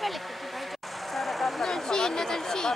sallitud juba ei tea. Nad on siin, nad on siin.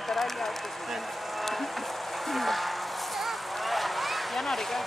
Janari ka.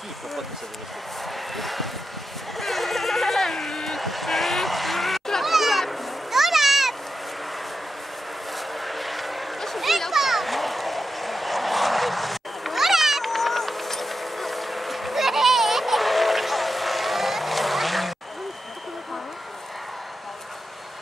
kiip peab vastu seda võtma.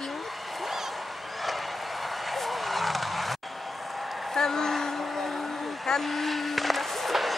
you. Hum, hum.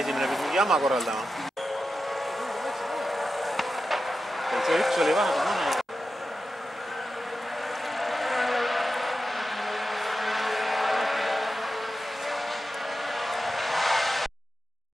Esimene pidi jama korraldama.